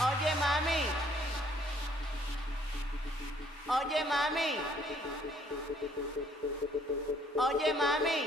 Oye, mami. Oye, mami. Oye, mami.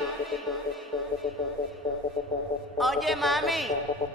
Oye, mami.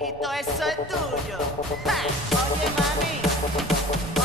Y todo eso es tuyo. Oye, mami.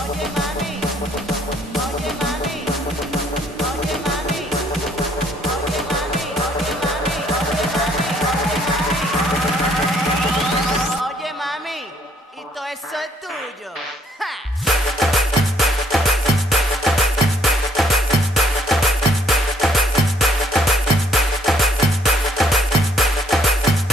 Oye, mami.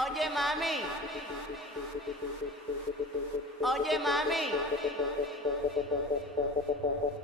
Oye, mami. Oye, mami.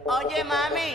Oye, mami.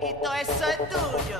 Y todo eso es tuyo.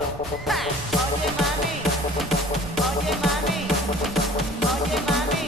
Oye, mami. Oye, mami. Oye, mami. Oye, mami.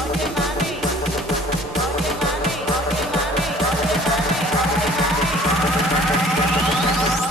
Oye, mami. Oye, mami. Oye, mami. Oye, mami.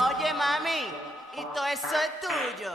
Oye, mami. Y todo eso es tuyo.